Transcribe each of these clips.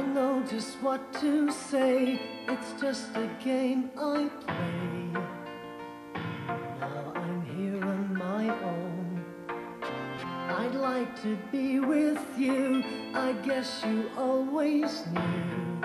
know just what to say. It's just a game I play. Now I'm here on my own. I'd like to be with you. I guess you always knew.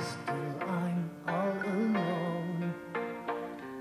Still, I'm all alone.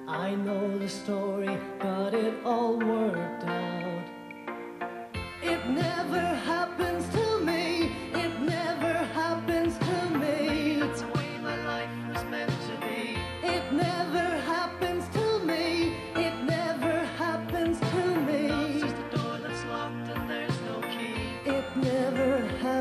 I know the story, got it all worked out.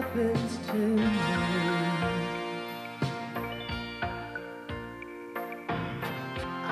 Happens to me.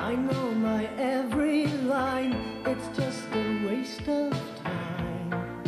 I know my every line, it's just a waste of time.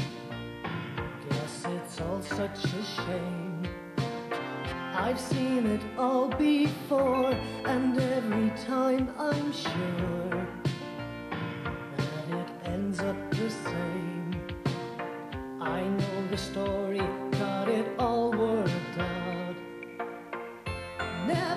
Guess it's all such a shame. I've seen it all before, and every time I'm sure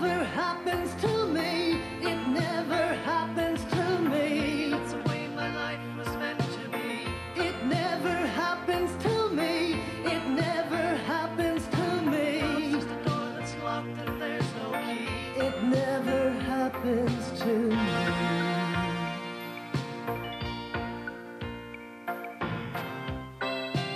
Never happens to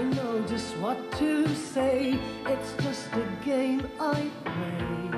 I know just what to say. It's just a game I play.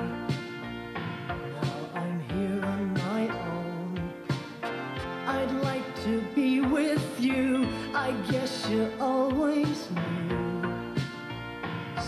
Now I'm here on my own. I'd like to be with you. I guess you always knew.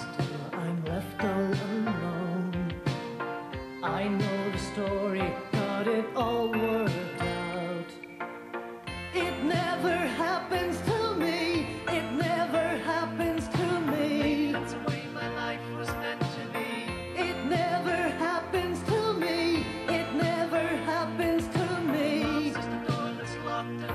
Still, I'm left all alone. I know the story, got it all wrong.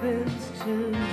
happens to